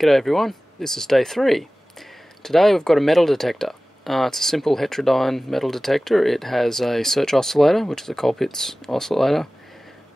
G'day everyone, this is day three. Today we've got a metal detector. Uh, it's a simple heterodyne metal detector. It has a search oscillator, which is a Colpitts oscillator,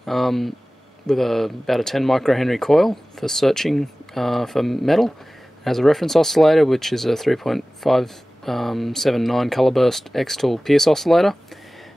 um, with a, about a 10 microhenry coil for searching uh, for metal. It has a reference oscillator, which is a 3.579 um, color burst Xtal Pierce oscillator,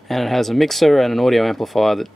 and it has a mixer and an audio amplifier that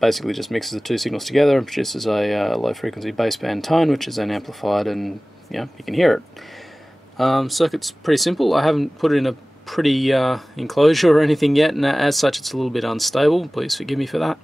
basically just mixes the two signals together and produces a uh, low frequency baseband tone which is then amplified and yeah you can hear it. Um, circuit's pretty simple. I haven't put it in a pretty uh, enclosure or anything yet and as such it's a little bit unstable. Please forgive me for that.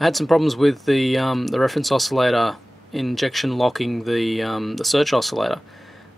I had some problems with the, um, the reference oscillator injection locking the, um, the search oscillator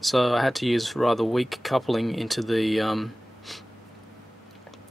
so I had to use rather weak coupling into the um,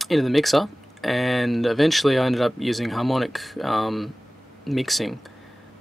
into the mixer and eventually I ended up using harmonic um, mixing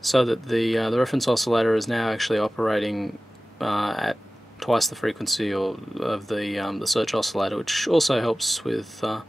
so that the uh, the reference oscillator is now actually operating uh, at twice the frequency or, of the um, the search oscillator, which also helps with uh,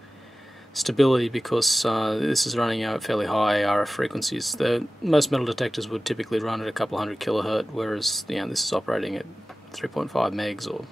stability because uh, this is running out at fairly high RF frequencies. The most metal detectors would typically run at a couple hundred kilohertz, whereas you know, this is operating at 3.5 megs or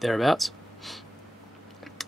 thereabouts.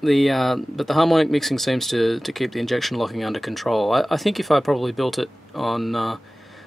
The uh, but the harmonic mixing seems to, to keep the injection locking under control. I, I think if I probably built it on uh,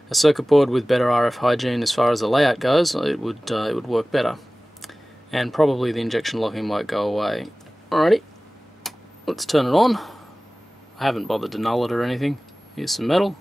a circuit board with better RF hygiene as far as the layout goes, it would uh, it would work better, and probably the injection locking might go away. Alrighty, let's turn it on. I haven't bothered to null it or anything. Here's some metal.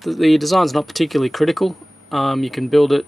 The, the design's not particularly critical. Um, you can build it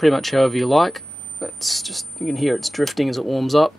pretty much however you like. It's just you can hear it's drifting as it warms up.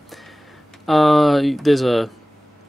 Uh, there's a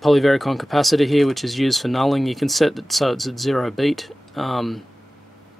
polyvaricon capacitor here which is used for nulling. You can set it so it's at zero beat um,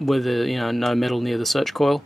with a, you know no metal near the search coil.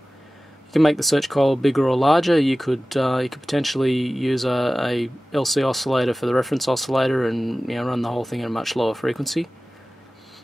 You can make the search coil bigger or larger. You could uh, you could potentially use a, a, LC oscillator for the reference oscillator and you know run the whole thing at a much lower frequency.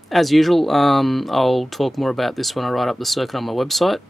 As usual, um, I'll talk more about this when I write up the circuit on my website.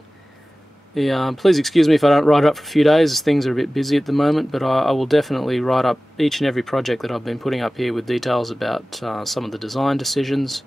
Yeah, um, please excuse me if I don't write up for a few days as things are a bit busy at the moment, but I, I will definitely write up each and every project that I've been putting up here with details about uh, some of the design decisions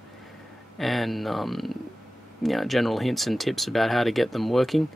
and um, you know, general hints and tips about how to get them working.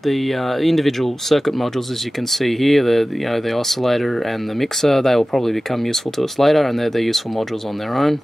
The uh, individual circuit modules, as you can see here, the you know the oscillator and the mixer, they will probably become useful to us later, and they're, they're useful modules on their own.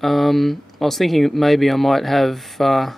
Um, I was thinking maybe I might have uh,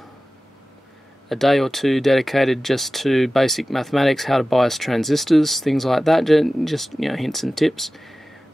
a day or two dedicated just to basic mathematics, how to bias transistors, things like that. Just you know hints and tips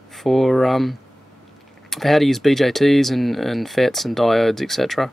for um, for how to use BJTs and, and FETs and diodes, etc.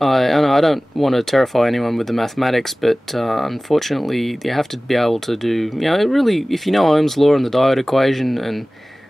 I, I don't want to terrify anyone with the mathematics, but uh, unfortunately, you have to be able to do, you know, really, if you know Ohm's law and the diode equation and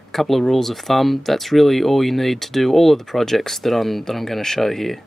a couple of rules of thumb, that's really all you need to do all of the projects that I'm that I'm going to show here.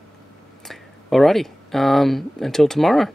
Alrighty, um, until tomorrow,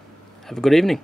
have a good evening.